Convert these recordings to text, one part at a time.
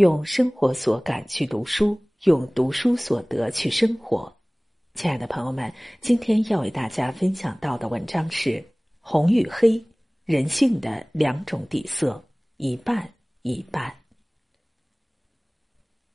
用生活所感去读书，用读书所得去生活。亲爱的朋友们，今天要为大家分享到的文章是《红与黑：人性的两种底色》，一半一半。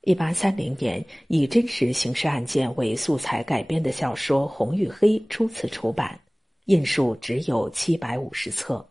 一八三零年，以真实刑事案件为素材改编的小说《红与黑》初次出版，印数只有七百五十册，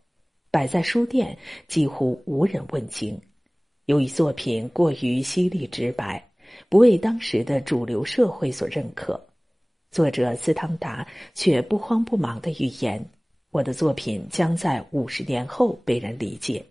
摆在书店几乎无人问津。由于作品过于犀利直白，不为当时的主流社会所认可，作者斯汤达却不慌不忙的预言：“我的作品将在五十年后被人理解。”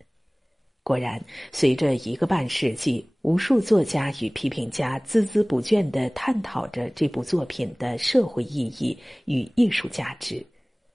果然，随着一个半世纪，无数作家与批评家孜孜不倦的探讨着这部作品的社会意义与艺术价值，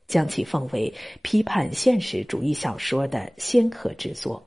将其奉为批判现实主义小说的先河之作。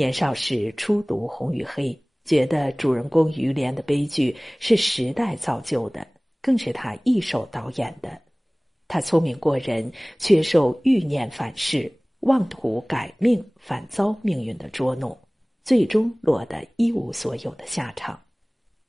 年少时初读《红与黑》，觉得主人公于连的悲剧是时代造就的，更是他一手导演的。他聪明过人，却受欲念反噬，妄图改命，反遭命运的捉弄，最终落得一无所有的下场。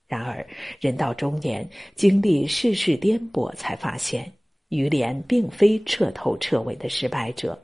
然而，人到中年，经历世事颠簸，才发现于连并非彻头彻尾的失败者。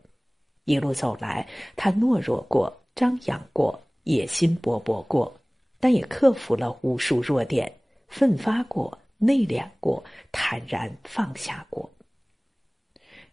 一路走来，他懦弱过。张扬过，野心勃勃过，但也克服了无数弱点，奋发过，内敛过，坦然放下过。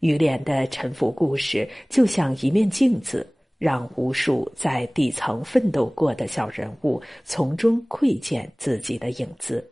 于连的沉浮故事就像一面镜子，让无数在底层奋斗过的小人物从中窥见自己的影子。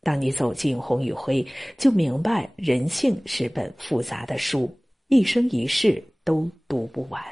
当你走进《红与灰》，就明白人性是本复杂的书，一生一世都读不完。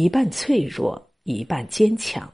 一半脆弱，一半坚强。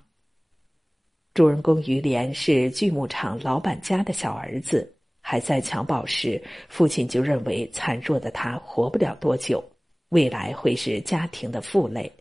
主人公于连是锯木厂老板家的小儿子，还在襁褓时，父亲就认为残弱的他活不了多久，未来会是家庭的负累。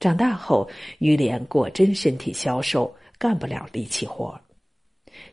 长大后，于连果真身体消瘦，干不了力气活。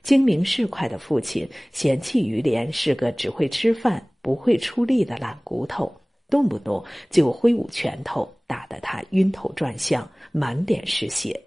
精明市侩的父亲嫌弃于连是个只会吃饭不会出力的懒骨头。动不动就挥舞拳头，打得他晕头转向，满脸是血。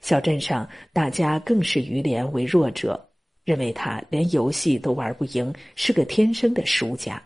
小镇上大家更视于连为弱者，认为他连游戏都玩不赢，是个天生的输家。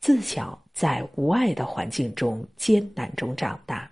自小在无爱的环境中艰难中长大，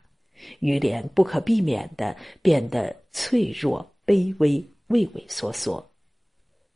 于连不可避免的变得脆弱、卑微、畏畏缩缩。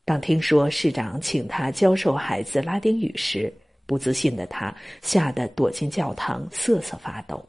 当听说市长请他教授孩子拉丁语时，不自信的他吓得躲进教堂，瑟瑟发抖。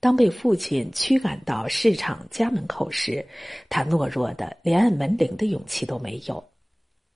当被父亲驱赶到市场家门口时，他懦弱的连按门铃的勇气都没有。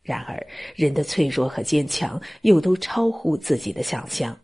然而，人的脆弱和坚强又都超乎自己的想象。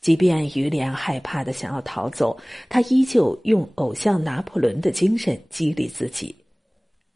即便于连害怕的想要逃走，他依旧用偶像拿破仑的精神激励自己：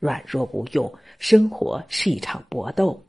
软弱无用，生活是一场搏斗。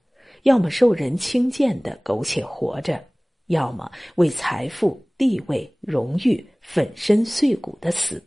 要么受人轻贱的苟且活着，要么为财富、地位、荣誉粉身碎骨的死。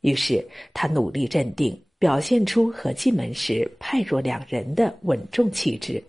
于是他努力镇定，表现出和进门时判若两人的稳重气质，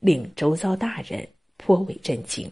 令周遭大人颇为震惊。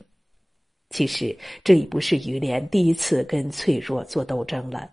其实这已不是于连第一次跟脆弱做斗争了。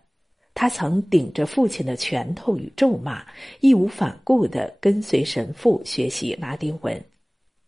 他曾顶着父亲的拳头与咒骂，义无反顾的跟随神父学习拉丁文，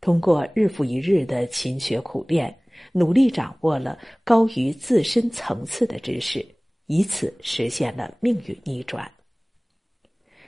通过日复一日的勤学苦练，努力掌握了高于自身层次的知识，以此实现了命运逆转。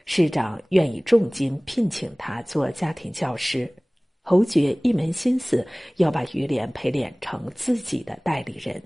市长愿意重金聘请他做家庭教师，侯爵一门心思要把于连培练成自己的代理人。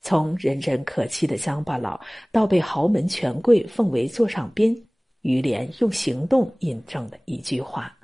从人人可欺的乡巴佬到被豪门权贵奉为座上宾，于连用行动印证了一句话：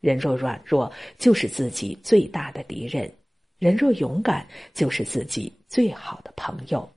人若软弱，就是自己最大的敌人；人若勇敢，就是自己最好的朋友。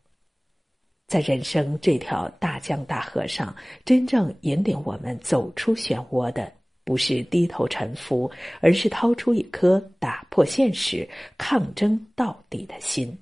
在人生这条大江大河上，真正引领我们走出漩涡的，不是低头臣服，而是掏出一颗打破现实、抗争到底的心。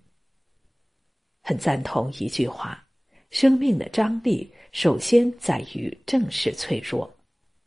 很赞同一句话：生命的张力首先在于正视脆弱。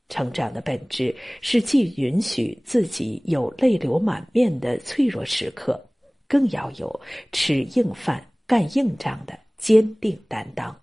成长的本质是既允许自己有泪流满面的脆弱时刻，更要有吃硬饭、干硬仗的坚定担当。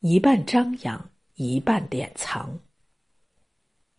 一半张扬，一半典藏。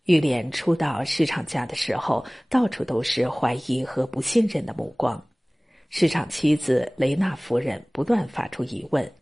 玉莲初到市场家的时候，到处都是怀疑和不信任的目光。市场妻子雷娜夫人不断发出疑问：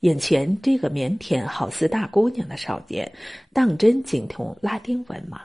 眼前这个腼腆好似大姑娘的少年，当真精通拉丁文吗？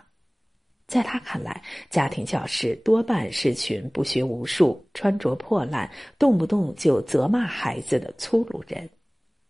在他看来，家庭教师多半是群不学无术、穿着破烂、动不动就责骂孩子的粗鲁人。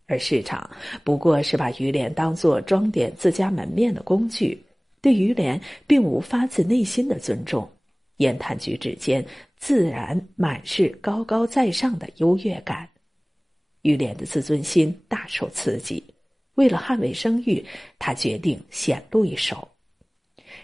而市场不过是把于连当作装点自家门面的工具，对于连并无发自内心的尊重，言谈举止间自然满是高高在上的优越感。于连的自尊心大受刺激，为了捍卫声誉，他决定显露一手。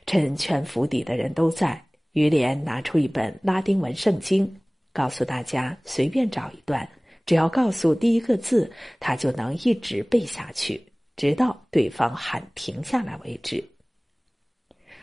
趁全府邸的人都在，于连拿出一本拉丁文圣经，告诉大家随便找一段。只要告诉第一个字，他就能一直背下去，直到对方喊停下来为止。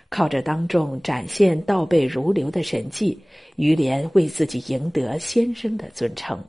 靠着当众展现倒背如流的神迹，于连为自己赢得先生的尊称，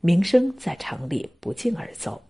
名声在城里不胫而走。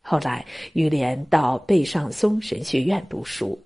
后来，于连到贝上松神学院读书，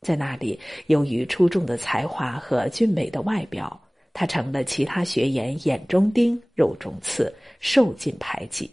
在那里，由于出众的才华和俊美的外表。他成了其他学员眼中钉、肉中刺，受尽排挤。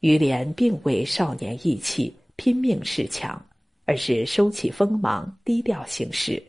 于连并未少年意气、拼命恃强，而是收起锋芒，低调行事。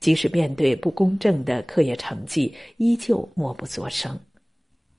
即使面对不公正的课业成绩，依旧默不作声。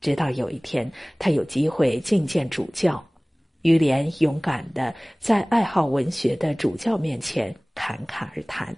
直到有一天，他有机会觐见主教，于连勇敢的在爱好文学的主教面前侃侃而谈。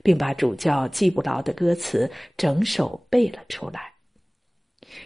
并把主教记不牢的歌词整首背了出来。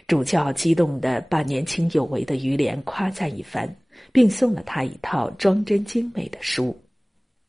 主教激动的把年轻有为的于连夸赞一番，并送了他一套装帧精美的书。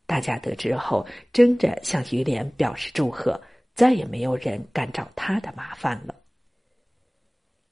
大家得知后，争着向于连表示祝贺，再也没有人敢找他的麻烦了。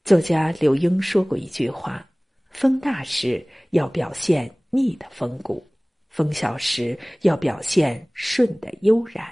作家刘英说过一句话：“风大时要表现逆的风骨，风小时要表现顺的悠然。”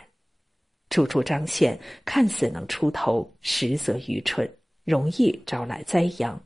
处处彰显，看似能出头，实则愚蠢，容易招来灾殃；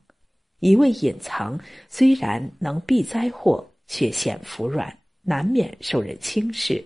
一味隐藏，虽然能避灾祸，却显服软，难免受人轻视。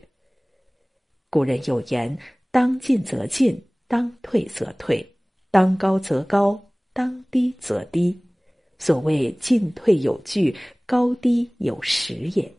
古人有言：“当进则进，当退则退，当高则高，当低则低。”所谓进退有据，高低有时也。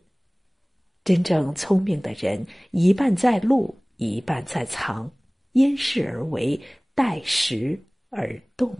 真正聪明的人，一半在路。一半在藏，因势而为，待时而动。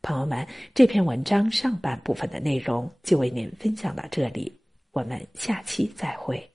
朋友们，这篇文章上半部分的内容就为您分享到这里，我们下期再会。